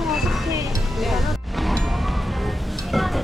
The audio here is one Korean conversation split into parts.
갑오징어 스테이크.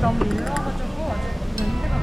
너무 유명해가지고 아직 냄새가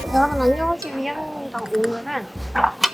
없어. 여러분 안녕하세요 미양입니다. 오늘은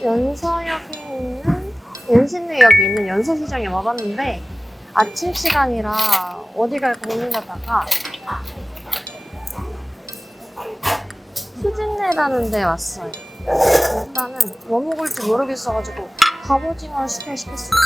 연서역에 있는 연신내역에 있는 연서시장에 와봤는데 아침 시간이라 어디 갈까 고민하다가 수진내라는 데 왔어요. 일단은 뭐 먹을지 모르겠어가지고 갑오징어를 시켜 시켰습니다.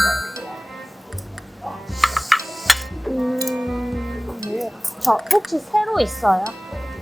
음, 뭐, 저 혹시 새로 있어요?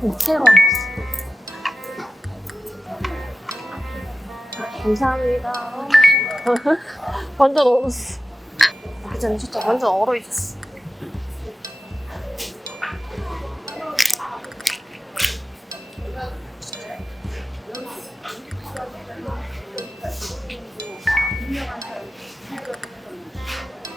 네, 새로 있어요. 감사합니다. 완전 얼었어. 그 전에 진짜 완전 얼어 있었어.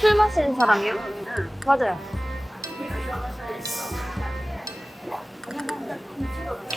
술 마시는 사람이요? 맞아요.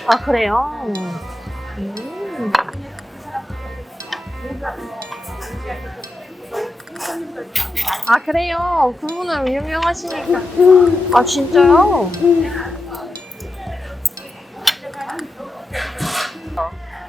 아, 그래요? 음. 아, 그래요? 그분은 유명하시니까. 아, 진짜요?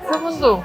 그분도.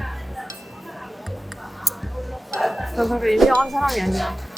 저 그렇게 유명한 사람이 아니야.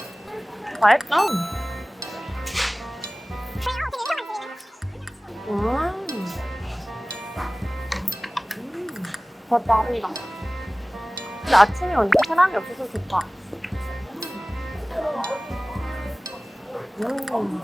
맛있다. 음. 음. 합니다. 근데 아침에 오니까 사람이 없어서 좋다. 음.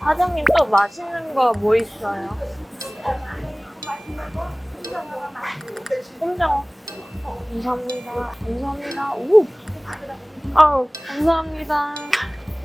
사장님 또 맛있는 거 뭐 있어요? 꼼장어. 감사합니다. 감사합니다. 오! 아우, 감사합니다.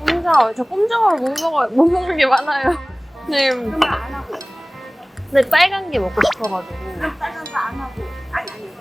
꼼장어. 저 꼼장어를 못 먹어요. 못 먹는 게 많아요. 네. 그러면 안 하고 근데 빨간 게 먹고 싶어가지고. 그럼 빨간 거 안 하고 아니 아니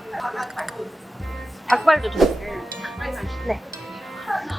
닭발도 주세요. 네.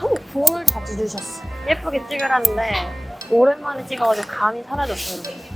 오, 돈을 자주 주셨어. 예쁘게 찍으라는데 오랜만에 찍어가지고 감이 사라졌어요. 이렇게.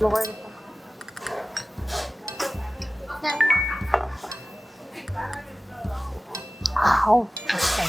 먹어야겠다. 짠. 아, 어우, 맛있다.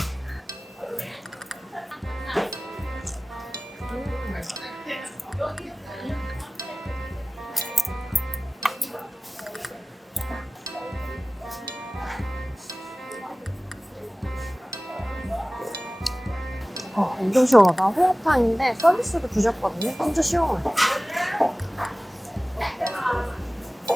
어, 엄청 시원하다. 홍합탕인데 서비스도 주셨거든요. 진짜 시원해.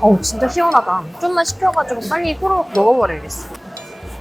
어우, 진짜 시원하다. 좀만 시켜가지고 빨리 후루룩 먹어버려야겠어.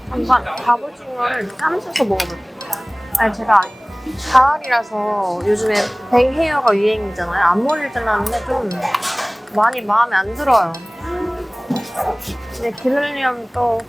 한번 갑오징어를 삶아서 먹어볼게요. 아니, 제가 가을이라서 요즘에 뱅 헤어가 유행이잖아요. 앞머리를 잘랐는데 좀 많이 마음에 안 들어요. 근데 기르려면 또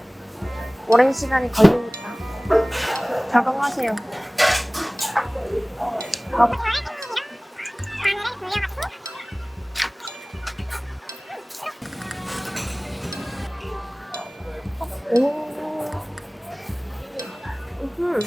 오랜 시간이 걸리니까 적응하세요. 아, 오. 음.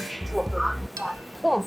또.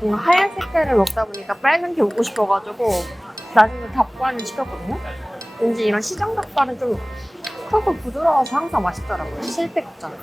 뭔가 하얀 색깔을 먹다 보니까 빨간 게 먹고 싶어가지고 나중에 닭발을 시켰거든요. 왠지 이런 시장 닭발은 좀 크고 부드러워서 항상 맛있더라고요. 실패국잖아.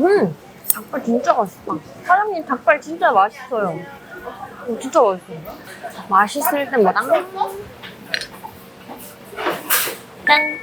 음! 닭발 진짜 맛있다. 사장님 닭발 진짜 맛있어요. 어, 진짜 맛있어요. 맛있을 때마다 짠!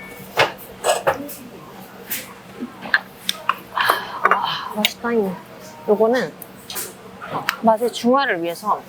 아, 맛있다. 요거는 맛의 중화를 위해서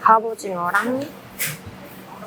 갑오징어랑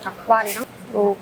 닭발이랑 이렇게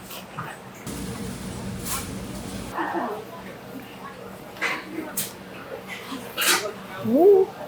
음.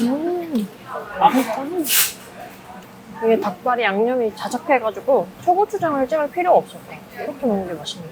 음. 음. 이게 닭발이 양념이 자작해가지고 초고추장을 찍을 필요가 없었대. 이렇게 먹는 게 맛있네.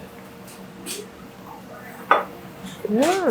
음.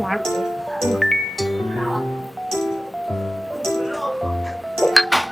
맛있어.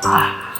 아.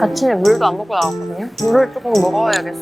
아침에 물도 안 먹고 나왔거든요. 물을 조금 먹어야겠어.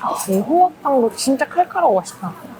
아, 이 홍합빵도 진짜 칼칼하고 맛있다.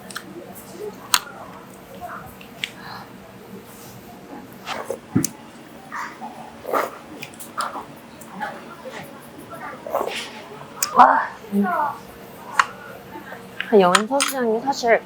연서시장이 사실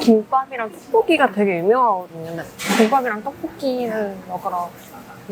김밥이랑 떡볶이가 되게 유명하거든요. 근데 김밥이랑 떡볶이를 먹으러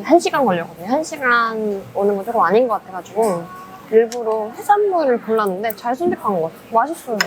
한 시간 걸렸거든요. 한 시간 오는 건 조금 아닌 것 같아가지고 일부러 해산물을 골랐는데 잘 선택한 것 같아요. 맛있어요.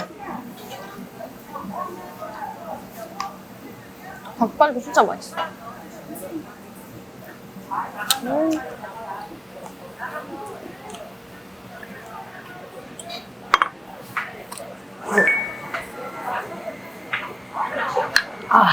닭발도 진짜 맛있어. 음. 아.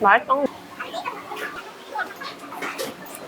맛있다.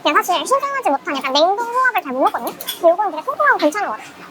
제가 사실 신선하지 못한 약간 냉동 홍합을 잘 못 먹거든요. 근데 이거는 되게 통통하고 괜찮은 것 같아요.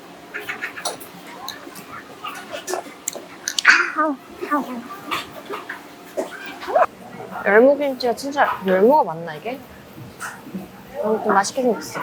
아, 아우, 아우, 아우. 열무김치가 진짜 열무가 맞나 이게? 아무튼 맛있게 생겼어.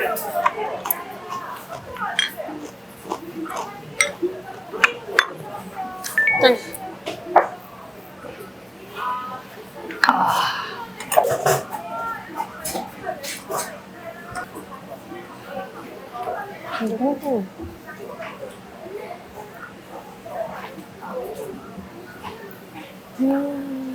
짠.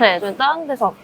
네, 예전에 다른 데서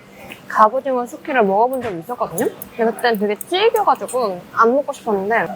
갑오징어 숙회를 먹어본 적이 있었거든요? 근데 그때는 되게 질겨가지고 안 먹고 싶었는데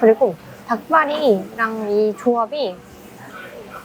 그리고 닭발이랑 이 조합이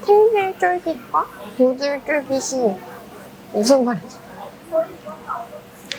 탱글 쫄깃과 부들 쫄깃이 무슨 말이지?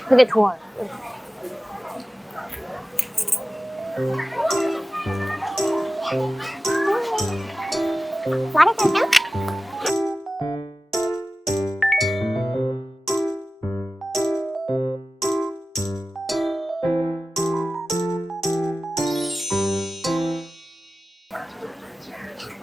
되게 좋아요. 맛있을까?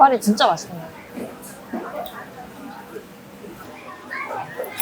닭발이 진짜 맛있네요.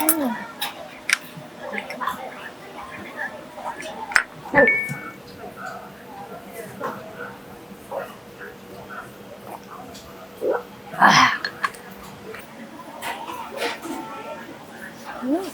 음. 아. 음.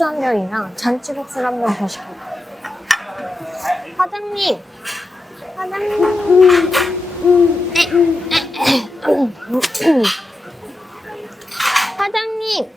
소주 한 병이랑 잔치국수 한병 더 시켜요. 사장님! 사장님! 사장님!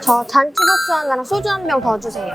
저 잔치국수 하나랑 소주 한 병 더 주세요.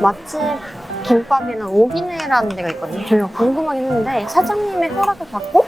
맛집 김밥이나 오기네라는 데가 있거든요. 저희가 궁금하긴 했는데 사장님의 허락을 받고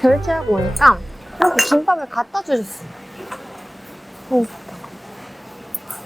결제하고 오니까 이렇게 김밥을 갖다 주셨어요. 음.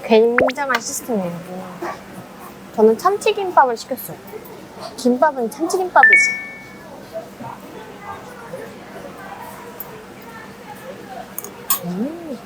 굉장한 시스템이에요. 저는 참치김밥을 시켰어요. 김밥은 참치김밥이지. 음.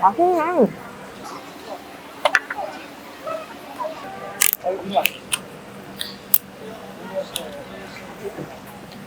맛있네.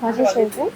맛있을지?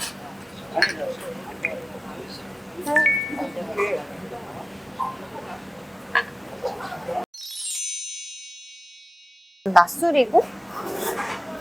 낮술이고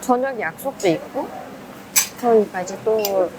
저녁 약속도 있고 그러니까 이제 또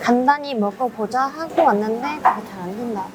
간단히 먹어보자 하고 왔는데 그게 잘 안 된다.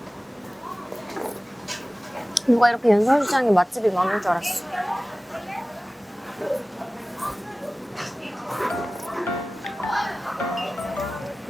누가 이렇게 연설시장에 맛집이 많을 줄 알았어.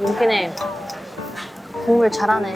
웃기네. 국물 잘하네.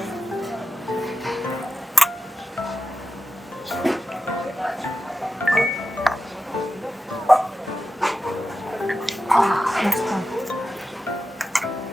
아, 맛있다.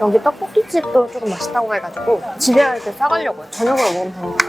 여기 떡볶이집도 조금 맛있다고 해가지고 집에 갈 때 싸가려고요. 저녁으로 먹으면 되니까.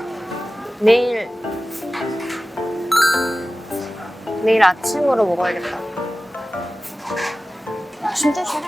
내일 내일 아침으로 먹어야겠다. 진짜 싫어.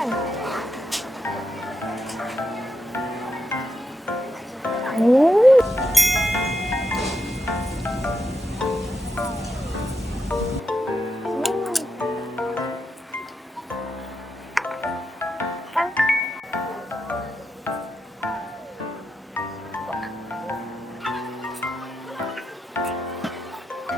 음.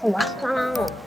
어, 맛있잖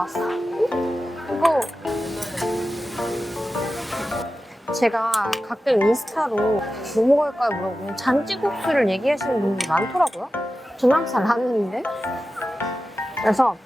나왔어. 음, 이거 제가 가끔 인스타로 뭐 먹을까요 물어보면 잔치국수를 얘기하시는 분들이 많더라고요. 저는 항상 라면인데. 그래서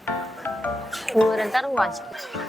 오늘은 다른 거 안 시켰어요.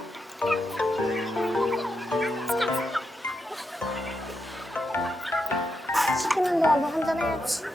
시키는 동안도 한잔 해야지.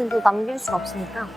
김치도 남길 수가 없으니까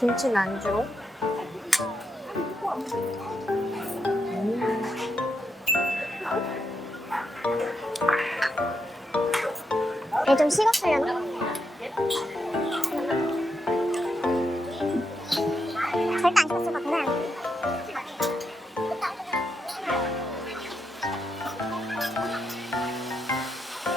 김치는 안주로 얘좀 식었으려나? 절대 안 식었을 것 같은데.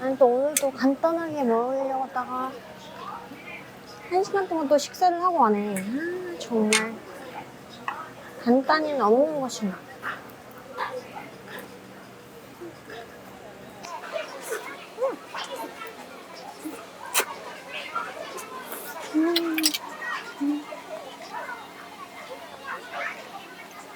아니 또 오늘 또 간단하게 먹으려고 하다가 한 시간 동안 또 식사를 하고 가네. 아, 정말. 간단히는 없는 것이나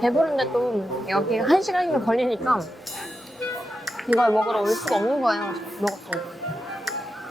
배부른데 또 여기 한 시간이면 걸리니까 이걸 먹으러 올 수가 없는 거예요. 먹었어요.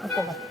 먹고 갔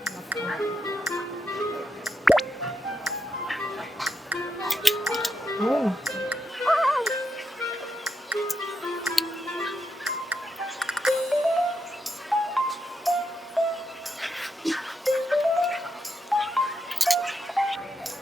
음.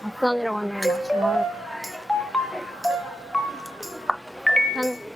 박산이라고 하는 게 정말 짠.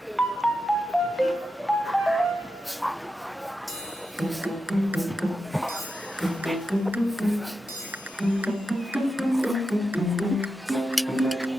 일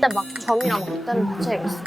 단막 점이랑 먹다는 같이 해야겠어.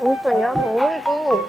여러분 오늘도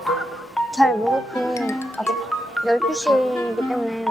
잘 먹을게 아주 12시이기 때문에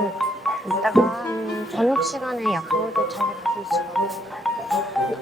이따가 한 저녁 시간에 약속도 잘 가고 있을 거고.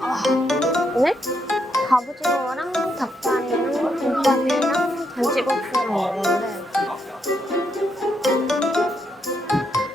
아, 오늘 갑오징어랑 닭다리랑 김밥이랑 간식국수랑 먹었는데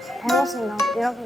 잘 먹었습니다. 여러분